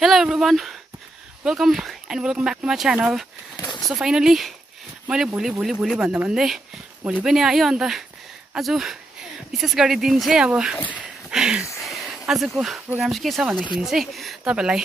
Hello everyone welcome and welcome back to my channel so finally मैले भोलि भोलि भोलि भन्दा भन्दै भोलि पनि आयो अन्त आज विशेष गरी दिन चाहिँ अब आजको प्रोग्राम चाहिँ के छ भन्दाखेरि चाहिँ तपाईँहरूलाई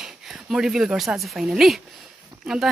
म रिभिल गर्छु आज फाइनली अन्त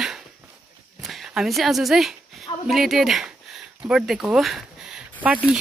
हामी चाहिँ आज चाहिँ बिलेटेड बर्थडेको पार्टी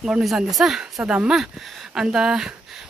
गर्नु जाँदैछ सदाममा अन्त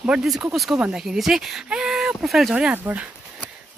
बर्थडे चाहिँ को कसको भन्दाखेरि चाहिँ प्रोफाइल झऱ्यो हातबाट।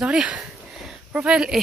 झऱ्यो। प्रोफाइल ए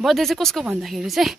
बर्थडे चाहिँ कसको भन्दाखेरि चाहिँ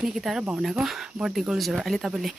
निकिता र भावनाको बर्थडे गर्ल्सहरू अहिले तपाईँले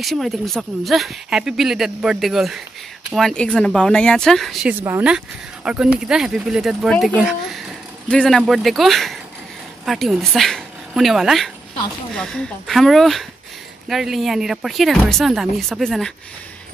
एकछिनबाट देख्न सक्नुहुन्छ। Happy belated birthday girl one एकजना भावना यहाँ छ। सिज भावना अर्को Nikita happy belated birthday girl दुईजना बर्थडेको पार्टी हुँदैछ। हुनेवाला हाम्रो गाडीले यहाँनिर पर्खिरहेको रहेछ। अन्त हामी सबैजना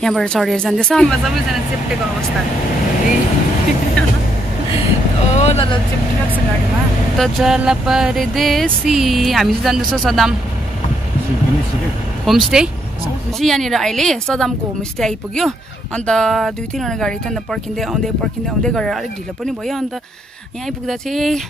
यहाँबाट चढेर जाँदैछ। सबैजना चेप्टेको अवस्था। त परदेशी हामी चाहिँ जाँदैछौँ सदाम होमस्टे यहाँनिर अहिले सदामको होमस्टे आइपुग्यो अन्त दुई तिनवटा गाडी थियो अन्त पर्खिँदै आउँदै पर्खिँदै आउँदै गरेर अलिक ढिलो पनि भयो अन्त यहाँ आइपुग्दा चाहिँ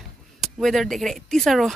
वेदर देखेर यति साह्रो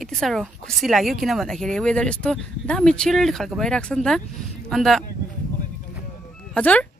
यति साह्रो खुसी लाग्यो किन भन्दाखेरि वेदर यस्तो दामी चिल्ड खालको भइरहेको छ नि त अन्त हजुर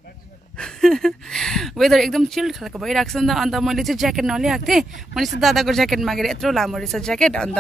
वेदर एकदम चिल्ड खालको भइरहेको छ नि त। अन्त मैले चाहिँ ज्याकेट नल्याएको थिएँ। मैले चाहिँ दादाको ज्याकेट मागेर यत्रो लामो रहेछ ज्याकेट अन्त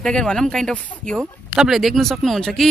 ज्याकेट भनौँ काइन्ड अफ यो। तपाईँले देख्नु सक्नुहुन्छ कि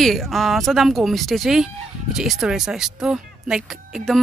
सदामको होमस्टे चाहिँ यो चाहिँ यस्तो रहेछ यस्तो लाइक एकदम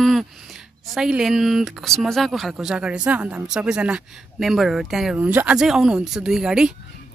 साइलेन्ट मजाको खालको जग्गा रहेछ। अन्त हाम्रो सबैजना मेम्बरहरू त्यहाँनिर हुनुहुन्छ। अझै आउनुहुन्छ दुई गाडी।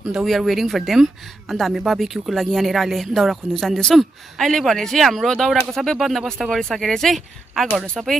And we are waiting for them and हामी बाबिक्यूको लागि यहाँनिर अहिले दाउरा खोज्नु जाँदैछौँ। अहिले भने चाहिँ हाम्रो दाउराको सबै बन्दोबस्त गरिसकेर चाहिँ आगोहरू सबै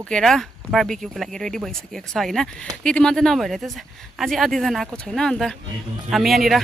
फुकेर बार्बिक्यूको लागि रेडी भइसकेको छ होइन? त्यति मात्रै नभएर त्यो अझै आधीजना आएको छैन। अन्त हामी यहाँनिर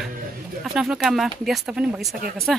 आफ्नो आफ्नो काममा व्यस्त पनि भइसकेको छ।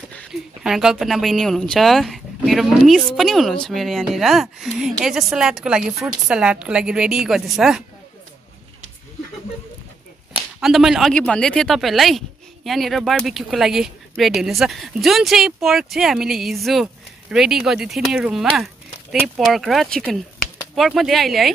हाम्रो कल्पना बहिनी हुनुहुन्छ। मेरो मिस पनि हुनुहुन्छ मेरो यहाँनिर। यो चाहिँ सलाडको लागि फ्रुट सलाडको लागि रेडी गर्दैछ। अन्त मैले अघि भन्दै थिएँ तपाईँहरूलाई यहाँनिर बार्बिक्यूको लागि रेडी हुनेछ। जुन चाहिँ पर्क चाहिँ हामीले हिजो रेडी गरिदिएको थियौँ नि रुममा त्यही पर्क र चिकन पर्क मात्रै अहिले है?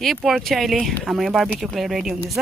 यही पर्क चाहिँ अहिले हाम्रो यहाँ बार्बिक्यूको लागि रेडी हुँदैछ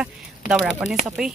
दाउरा पनि सबै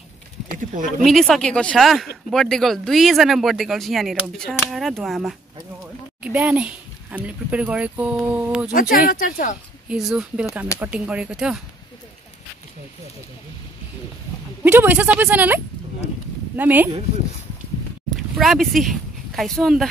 मिलिसकेको छ। बर्थडे गर्ल दुईजना बर्थडे गर्ल चाहिँ यहाँनिर बिचरा धुवामा। कि बिहानै हामीले प्रिपेयर गरेको जुन चाहिँ हिजो बेलुका हामीले कटिङ गरेको थियो। मिठो भएछ सबैजनालाई दामी है पुरा बेसी खाइसु अन्त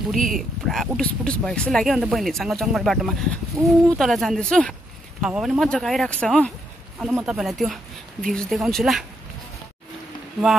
भुँडी पुरा उटुस पुटुस भएको जस्तो लाग्यो अन्त बहिनीहरूसँग जङ्गल बाटोमा ऊ तल जाँदैछु हावा पनि मजाको आइरहेको छ हो अन्त म तपाईँलाई त्यो भ्युज देखाउँछु ल वा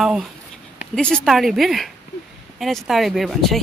दिस इज तारे भिर यसलाई चाहिँ तारे भिर भन्छ है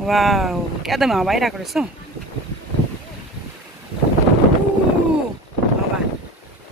वा क्या त हावा आइरहेको रहेछ हावा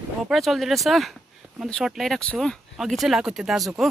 हावा पुरा चल्दो रहेछ। म त सर्ट लगाइरहेको छु। अघि चाहिँ लगाएको थियो दाजुको।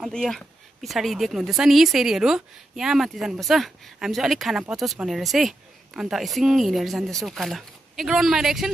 अन्त यो पछाडि देख्नुहुँदैछ नि सेरीहरू। यहाँ माथि जानुपर्छ। हामी चाहिँ अलिक खाना पचाउँछ भनेर चाहिँ अन्त एकछिन हिँडेर जाँदैछु उकालो ए ग्राउन्डमा आएर एकछिन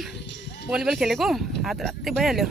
भलिबल खेलेको। हात रातै भइहाल्यो।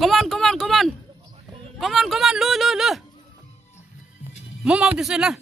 कमान कमान कमान कमान कमान लु लु लु। म पनि आउँदैछु ल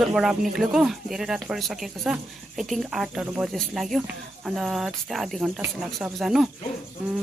रिजोर्टबाट अब निक्लेको धेरै रात परिसकेको छ। आई थिङ्क आठहरू बजे जस्तो लाग्यो। अन्त त्यस्तै आधी घन्टा जस्तो लाग्छ अब जानु।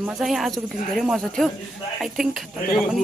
मजा आयो। आजको दिन धेरै मजा थियो। आई थिङ्क तपाईँलाई पनि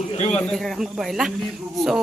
देखेर राम्रो भयो होला सो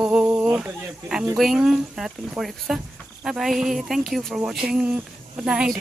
आइएम गोइङ रात पनि परेको छ। Bye bye thank you for watching good night